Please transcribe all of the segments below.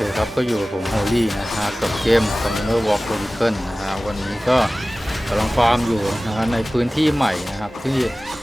เคครับก็อยู่กับผมโฮลี่นะฮะกับเกม Commander War Chronicle นะฮะวันนี้ก็กำลังฟาร์มอยู่นะฮะในพื้นที่ใหม่นะครับที่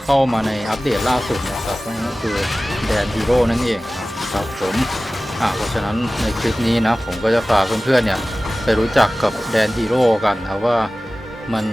เข้ามาในอัปเดตล่าสุดนะครับนั่นก็คือแดนฮีโร่นั่นเองครับผมอะเพราะฉะนั้นในคลิปนี้นะผมก็จะพาเพื่อนๆเนี่ยไปรู้จักกับแดนฮีโร่กันนะว่ามัน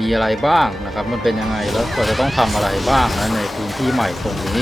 มีอะไรบ้างนะครับ มันเป็นยังไงแล้วเราจะต้องทำอะไรบ้างนะในพื้นที่ใหม่ตรงนี้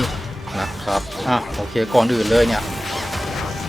นะครับอะโอเคก่อนอื่นเลยเนี่ย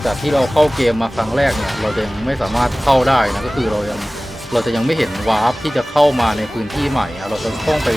จากที่เราเข้าเกมมาครั้งแรกเนี่ย เราจะยังไม่สามารถเข้าได้นะก็คือเรายังเราจะยังไม่เห็นวาร์ปที่จะเข้ามาในพื้นที่ใหม่เราจะต้องไป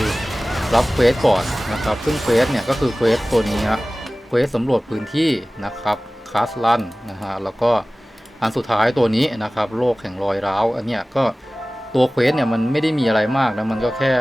รับเควสก่อนนะครับ ซึ่งเควสเนี่ยก็คือเควสตัวนี้ฮะเควสสำรวจพื้นที่นะครับคาสลันนะฮะแล้วก็อันสุดท้ายตัวนี้นะครับ โลกแห่งรอยร้าวอันเนี้ยก็ตัวเควสเนี่ยมันไม่ได้มีอะไรมากนะมันก็แค่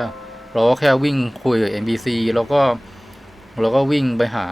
เราก็แค่วิ่งคุยกับ NPC แล้วก็เราก็วิ่งไปหา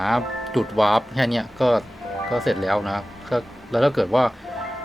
จุดวาร์ปแค่เนี้ยก็ก็เสร็จแล้วนะครับ แล้วถ้าเกิดว่า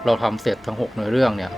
เราทำเสร็จทั้ง 6 ในเรื่องเนี่ย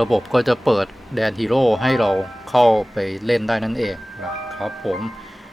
ระบบก็จะเปิดแดนฮีโร่ให้เราเข้าไปเล่นได้นั่นเองนะครับผม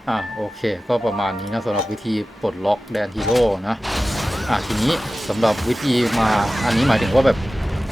อะโอเค ก็ประมาณนี้นะสำหรับวิธีปลดล็อกแดนฮีโร่นะอะทีนี้สำหรับวิธีมาอันนี้หมายถึงว่าแบบ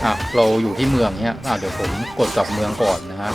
อะเราอยู่ที่เมืองเนี้ยอะเดี๋ยวผมกดกลับเมืองก่อนนะฮะ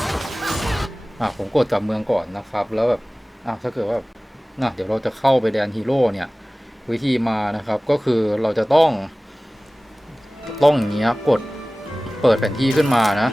อะผมกดกลับเมืองก่อนนะครับ แล้วแบบอะถ้าเกิดว่าอะเดี๋ยวเราจะเข้าไปแดนฮีโร่เนี่ย วิธีมานะครับก็คือเราจะต้อง ต้องอย่างเงี้ยกดเปิดแผนที่ขึ้นมานะ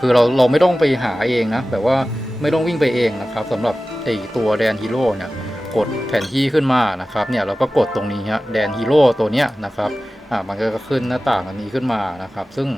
คือเราเราไม่ต้องไปหาเองนะแบบว่าไม่ต้องวิ่งไปเองนะครับสำหรับไอตัวแดนฮีโร่เนี่ยกดแผนที่ขึ้นมานะครับเนี่ยเราก็กดตรงนี้ฮะแดนฮีโร่ตัวเนี้ยนะครับอ่ามันก็ขึ้นหน้าต่างอันนี้ขึ้นมานะครับ ซึ่ง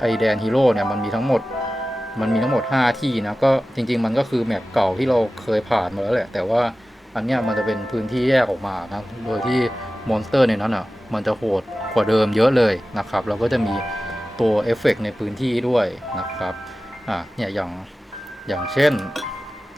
ไอแดนฮีโร่เนี่ยมันมีทั้งหมดมันมีทั้งหมด 5 ที่นะก็จริง ๆ มันก็คือแมปเก่าที่เราเคยผ่านมาแล้วแหละ แต่ว่าอันเนี้ยมันจะเป็นพื้นที่แยกออกมานะโดยที่ มอนสเตอร์ในนั้นอะ มันจะโหดกว่าเดิมเยอะเลยนะครับแล้วก็จะมีตัวเอฟเฟกต์ในพื้นที่ด้วยนะครับ อ่าเนี่ยอย่างอย่างเช่น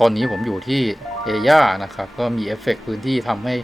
ตอนนี้ผมอยู่ที่เอย่านะครับ ก็มีเอฟเฟกต์พื้นที่ทำให้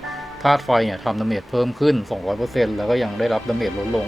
ธาตุไฟเนี่ยทำดาเมจเพิ่มขึ้น 200%แล้วก็ยังได้รับดาเมจลดลง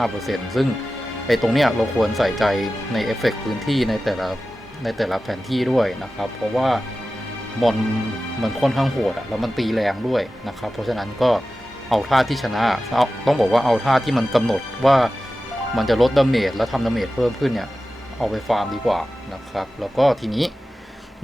35%ซึ่งไอ้ตรงเนี้ยเราควรใส่ใจในเอฟเฟกต์พื้นที่ในแต่ละในแต่ละแผนที่ด้วยนะครับ เพราะว่ามอนมันค่อนข้างโหดอะแล้วมันตีแรงด้วยนะครับ เพราะฉะนั้นก็ เอาท่าที่ชนะ ต้องบอกว่าเอาท่าที่มันกำหนดว่ามันจะลดดาเมจและทำดาเมจเพิ่มขึ้นเนี่ย เอาไปฟาร์มดีกว่านะครับ แล้วก็ทีนี้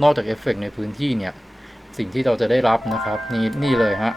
นอกจากเอฟเฟกต์ในพื้นที่เนี่ย สิ่งที่เราจะได้รับนะครับ นี่นี่เลยฮะ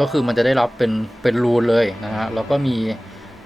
ก็คือมันจะได้รับเป็นเป็นรูนเลยนะฮะ แล้วก็มี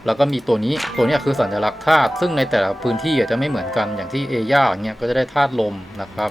แล้วก็มีตัวนี้ตัวนี้คือสัญลักษณ์ธาตุซึ่งในแต่ละพื้นที่อาจจะไม่เหมือนกันอย่างที่เอย่าอย่าเงี้ยก็จะได้ธาตุลมนะครับ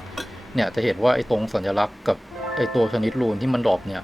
เนี่ยจะเห็นว่าไอ้ตรงสัญลักษณ์กับไอ้ตัวชนิดรูนที่มันดรอปเนี่ย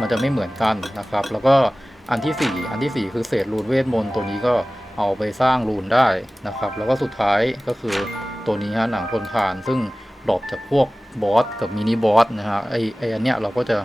มันจะไม่เหมือนกันนะครับ แล้วก็อันที่สี่อันที่สี่คือเศษรูนเวทมนต์ตัวนี้ก็เอาไปสร้างรูนได้นะครับ แล้วก็สุดท้ายก็คือตัวนี้ฮะหนังทนทาน ซึ่งดรอปจากพวกบอสกับมินิบอสนะฮะไอไออันเนี้ยเราก็จะ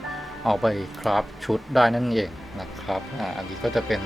เอาไปคราฟชุดได้นั่นเองนะครับอ่าอันนี้ก็จะเป็น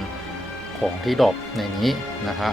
ของที่ดรอปในนี้นะฮะ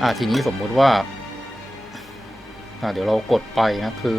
อ่าทีนี้สมมุติว่าอ่าเดี๋ยวเรากดไปนะคือ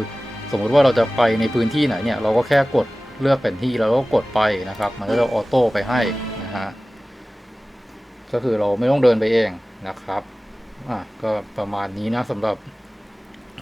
สมมุติว่าเราจะไปในพื้นที่ไหนเนี่ยเราก็แค่กด เลือกแผนที่แล้วก็กดไปนะครับ มันก็จะออโต้ไปให้นะฮะก็คือเราไม่ต้องเดินไปเองนะครับอ่าก็ประมาณนี้นะสำหรับ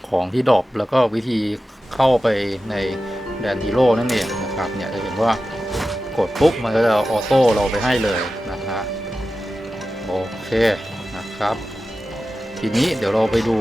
ของที่ดรอปแล้วก็วิธีเข้าไปในแดนฮีโร่นั่นเองนะครับ เนี่ยจะเห็นว่ากดปุ๊บมันก็จะออโต้เราไปให้เลยนะฮะโอเคนะครับ ทีนี้เดี๋ยวเราไปดู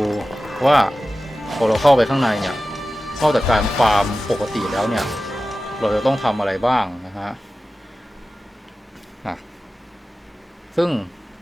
ว่าพอเราเข้าไปข้างในเนี่ยนอกจากการฟาร์มปกติแล้วเนี่ย เราจะต้องทำอะไรบ้างนะฮะซึ่ง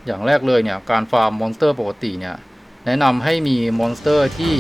อย่างแรกเลยเนี่ย การฟาร์มมอนสเตอร์ปกติเนี่ย แนะนำให้มีมอนสเตอร์ที่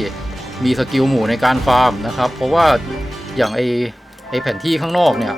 มีสกิลหมู่ในการฟาร์มนะครับ เพราะว่าอย่างไอไอแผนที่ข้างนอกเนี่ย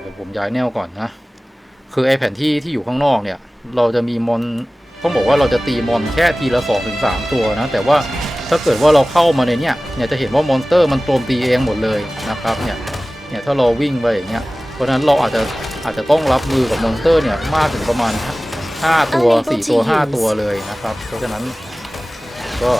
เดี๋ยวผมย้ายแนวก่อนนะ คือไอแผนที่ที่อยู่ข้างนอกเนี่ย เราจะมีมอนต้องบอกว่าเราจะตีมอนแค่ทีละ2อถึงสตัวนะ แต่ว่าถ้าเกิดว่าเราเข้ามาในเนี้ยเนี่ยจะเห็นว่ามอนสเตอร์มันโจมตีเองหมดเลยนะครับเนี่ย เนี่ยถ้าเราวิ่งไปอย่างเงี้ย เพราะฉะนั้นเราอาจจะอาจจะต้องรับมือกับมอนสเตอร์เนี่ยมากถึงประมาณ 5 ตัว 4 ตัว 5 ตัวเลยนะครับ เพราะฉะนั้นก็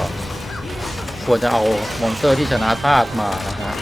ควรจะเอามอนสเตอร์ที่ชนะธาตุมานะฮะ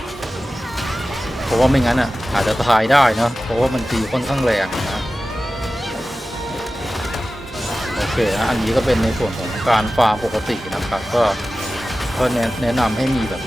เพราะว่าไม่งั้นอะอาจจะตายได้นะเพราะว่ามันตีค่อนข้างแรงนะโอเคนะอันนี้ก็เป็นในส่วนของการฟาร์มปกตินะครับ ก็ก็แนะแนะนำให้มีแบบ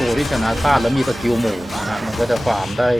ตัวที่ชนะธาตุแล้วมีสกิลหมู่นะฮะมันก็จะฟาร์มได้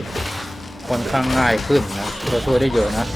ค่อนข้างง่ายขึ้นนะก็ช่วยได้เยอะนะ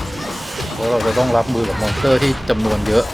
เพราะเราจะต้องรับมือกับมอนสเตอร์ที่จำนวนเยอะ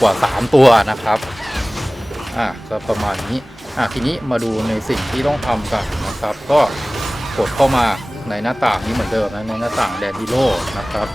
กว่า 3 ตัวนะครับอะก็ประมาณนี้อะทีนี้มาดูในสิ่งที่ต้องทำกันนะครับ ก็กดเข้ามาในหน้าต่างนี้เหมือนเดิมนะในหน้าต่างแดนดิโลนะครับ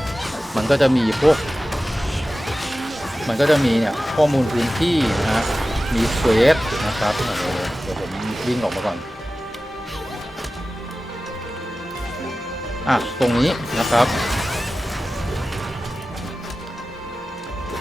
มันก็จะมีพวก มันก็จะมีเนี่ยข้อมูลพื้นที่นะฮะ มีเควสนะครับเดี๋ยวเดี๋ยวผมวิ่งออกมาก่อนอะตรงนี้นะครับ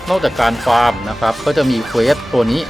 นอกจากการฟาร์มนะครับ ก็จะมีเควสตัวนี้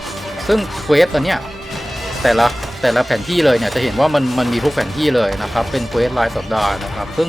ซึ่งเควสตัวเนี้ยแต่ละแต่ละแผนที่เลยเนี่ยจะเห็นว่ามันมันมีทุกแผนที่เลยนะครับ เป็นเควสรายสัปดาห์นะครับ ซึ่ง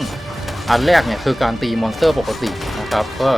อันแรกเนี่ยคือการตีมอนสเตอร์ปกตินะครับ ก็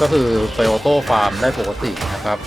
ก็คือไปออโต้ฟาร์มได้ปกตินะครับ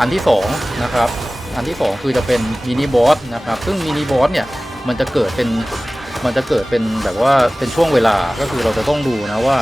อันที่สองนะครับอันที่สองคือจะเป็นมินิบอสนะครับซึ่งมินิบอสเนี่ยมันจะเกิดเป็นมันจะเกิดเป็นแบบว่าเป็นช่วงเวลาก็คือเราจะต้องดูนะว่า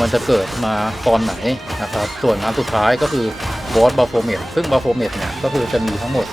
มันจะเกิดมาตอนไหนนะครับส่วนอันสุดท้ายก็คือบอสบาโฟเมตซึ่งบาโฟเมตเนี่ยก็คือจะมีทั้งหมด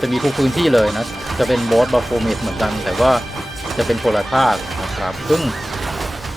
จะมีทุกพื้นที่เลยนะจะเป็นบอสบาโฟเมตเหมือนกันแต่ว่าจะเป็นคนละธาตุนะครับซึ่ง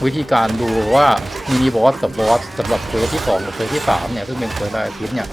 วิธีการดูว่ามินิบอสกับบอสสำหรับเควสที่สองกับเควสที่สามเนี่ยซึ่งเป็นเควสรายอาทิตย์เนี่ย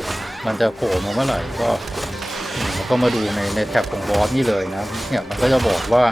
มันจะโผล่มาเมื่อไหร่ก็อืมแล้วก็มาดูในในแท็บของบอสนี่เลยนะเนี่ยมันก็จะบอกว่า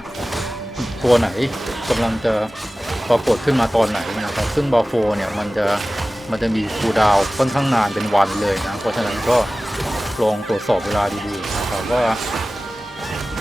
ตัวไหนกำลังจะปรากฏขึ้นมาตอนไหนนะครับซึ่งบาโฟเนี่ยมันจะมันจะมีคูดาวค่อนข้างนานเป็นวันเลยนะ เพราะฉะนั้นก็ลองตรวจสอบเวลาดีๆนะครับว่า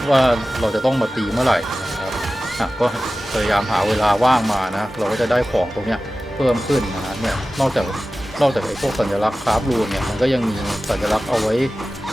ว่าเราจะต้องมาตีเมื่อไหร่นะครับก็พยายามหาเวลาว่างมานะ เราก็จะได้ของตรงเนี้ยเพิ่มขึ้นนะเนี่ยนอกจาก นอกจากไอ้พวกสัญลักษณ์คราฟรูนเนี่ยมันก็ยังมีสัญลักษณ์เอาไว้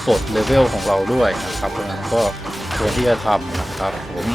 กดเลเวลของเราด้วยนะครับเพราะฉะนั้นก็ควรที่จะทำนะครับผม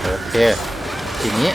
โอเคทีนี้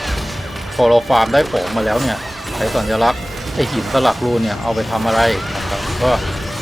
พอเราฟาร์มได้ของมาแล้วเนี่ยไอ้สัญลักษณ์ไอ้หินสลักรูนเนี่ยเอาไปทำอะไรนะครับก็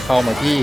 เข้ามาที่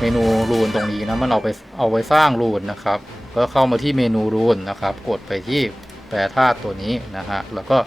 เมนูรูนตรงนี้นะมันเอาไปเอาไว้สร้างรูนนะครับก็เข้ามาที่เมนูรูนนะครับ กดไปที่แปรธาตุตัวนี้นะฮะแล้วก็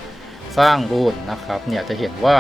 สร้างรูนนะครับเนี่ยจะเห็นว่า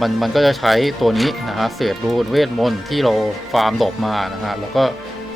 มันมันก็จะใช้ตัวนี้นะฮะเศษรูนเวทมนต์ที่เราฟาร์มดอกมานะฮะแล้วก็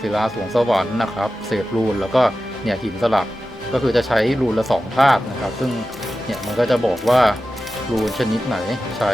ศิลาสวงสวรรค์นะครับเศษรูนแล้วก็เนี่ยหินสลักก็คือจะใช้รูนละสองธาตุนะครับ ซึ่งเนี่ยมันก็จะบอกว่ารูนชนิดไหนใช้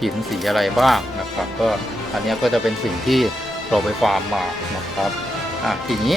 หินสีอะไรบ้างนะครับ ก็อันนี้ก็จะเป็นสิ่งที่เราไปฟาร์มมานะครับอะทีนี้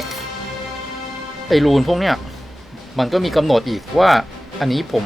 ไอรูนพวกเนี้ยมันก็มีกำหนดอีกว่าอันนี้ผม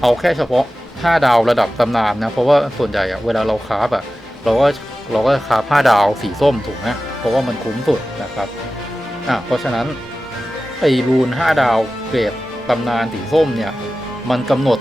เอาแค่เฉพาะ 5 ดาวระดับตำนานนะ เพราะว่าส่วนใหญ่อะเวลาเราคราฟอะเราก็เราก็คราฟ5ดาวสีส้มถูกไหมเพราะว่ามันคุ้มสุดนะครับอะเพราะฉะนั้นไอรูน 5 ดาวเกรดตำนานสีส้มเนี่ยมันกำหนด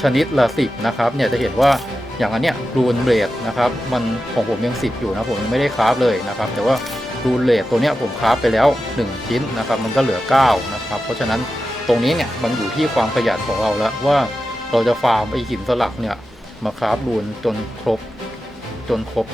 ชนิดละสิบนะครับเนี่ยจะเห็นว่าอย่างอันเนี้ยรูนเรดนะครับมันของผมยัง 10 อยู่นะผมยังไม่ได้คราฟเลยนะครับ แต่ว่ารูนเรดตัวเนี้ยผมคราฟไปแล้ว 1 ชิ้นนะครับมันก็เหลือ 9 นะครับ เพราะฉะนั้นตรงนี้เนี่ยมันอยู่ที่ความขยันของเราแล้วว่า เราจะฟาร์มไอหินสลักเนี่ย มาคราฟรูนจนครบจนครบ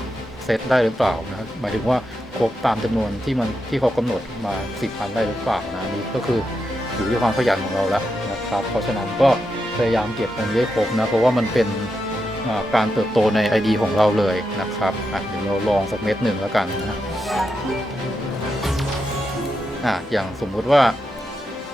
เซตได้หรือเปล่านะหมายถึงว่าครบตามจำนวนที่มันที่เขากำหนดมาสิบพันได้หรือเปล่านะนี่ก็คืออยู่ที่ความขยันของเราแล้วนะครับ เพราะฉะนั้นก็พยายามเก็บตรงนี้ให้ครบนะเพราะว่ามันเป็นการเติบโตใน ID ของเราเลยนะครับอะเดี๋ยวเราลองสักเม็ดหนึ่งแล้วกันนะอะอย่างสมมุติว่า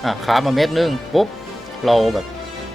อะคราฟมาเม็ดหนึงปุ๊บเราแบบ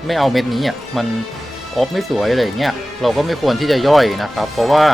ไม่เอาเม็ดนี้อะมันออฟไม่สวยอะไรเงี้ยเราก็ไม่ควรที่จะย่อยนะครับ เพราะว่า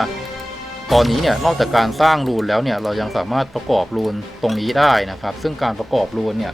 ตอนนี้เนี่ยนอกจากการสร้างรูนแล้วเนี่ยเรายังสามารถประกอบรูนตรงนี้ได้นะครับ ซึ่งการประกอบรูนเนี่ย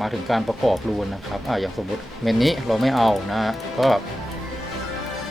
มาถึงการประกอบรูนนะครับออย่างสมมติเม็ดนี้เราไม่เอานะฮะก็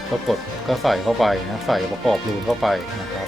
ก็กดก็ใส่เข้าไปนะใส่ประกอบรูนเข้าไปนะครับ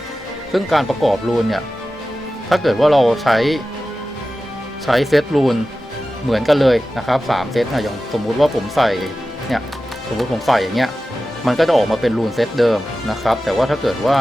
ซึ่งการประกอบรูนเนี่ยถ้าเกิดว่าเราใช้ใช้เซตรูน เหมือนกันเลยนะครับสามเซตนะอย่างสมมุติว่าผมใส่เนี่ยสมมุติผมใส่อย่างเงี้ยมันก็จะออกมาเป็นรูนเซตเดิมนะครับ แต่ว่าถ้าเกิดว่า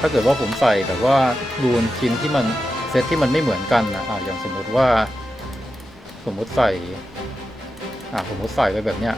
ถ้าเกิดว่าผมใส่แบบว่ารูนชิ้นที่มันเซตที่มันไม่เหมือนกันนะอ่าอย่างสมมุติว่า สมมุติใส่อ่าสมมุติใส่ไปแบบเนี้ย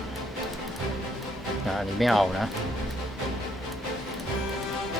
นะอันนี้ไม่เอานะ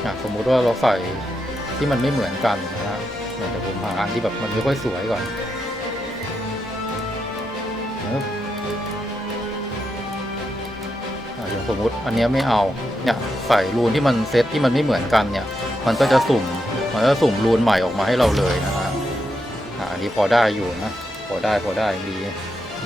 อ่าสมมุติว่าเราใส่ที่มันไม่เหมือนกันนะฮะเดี๋ยวผมหาอันที่แบบมันไม่ค่อยสวยก่อน สมมุติอันนี้ไม่เอาเนี่ยใส่รูนที่มันเซตที่มันไม่เหมือนกันเนี่ย มันก็จะสุ่มมันก็สุ่มรูนใหม่ออกมาให้เราเลยนะฮะอันนี้พอได้อยู่นะพอได้พอได้มี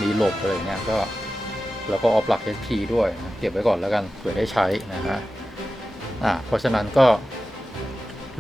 มีหลบอะไรเงี้ยก็แล้วก็ออฟหลัก HP ด้วยนะเก็บไว้ก่อนแล้วกันเผื่อได้ใช้นะฮะอ่าเพราะฉะนั้นก็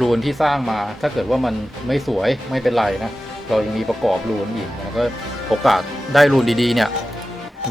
รูนที่สร้างมาถ้าเกิดว่ามันไม่สวยไม่เป็นไรนะเรายังมีประกอบรูนอีกนะก็โอกาสได้รูนดีๆเนี่ย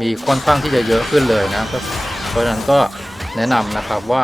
มีค่อนข้างที่จะเยอะขึ้นเลยนะก็ เพราะฉะนั้นก็แนะนำนะครับว่า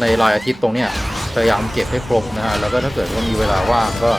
ในรายอาทิตย์ตรงเนี้ยพยายามเก็บให้ครบนะฮะแล้วก็ถ้าเกิดว่ามีเวลาว่างก็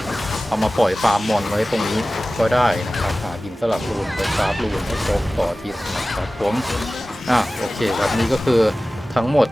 เอามาปล่อยฟาร์มมอนไว้ตรงนี้ก็ได้นะครับหาหินสลับรูนไปคราฟรูนให้ครบต่อทิตย์นะครับผมอะโอเคครับนี่ก็คือทั้งหมด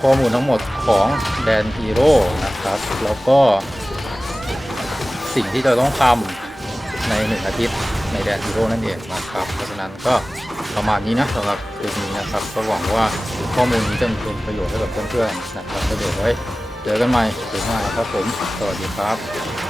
ข้อมูลทั้งหมดของแดนฮีโร่นะครับแล้วก็สิ่งที่จะต้องทำในหนึ่งอาทิตย์ ในแดนฮีโร่นั่นเองนะครับเพราะฉะนั้นก็ประมาณนี้นะสำหรับคลิปนี้นะครับ ก็หวังว่าข้อมูลนี้จะเป็นประโยชน์ให้กับเพื่อนๆนะครับก็เดี๋ยวไว้เจอกันใหม่ถึงหน้าครับผม สวัสดีครับ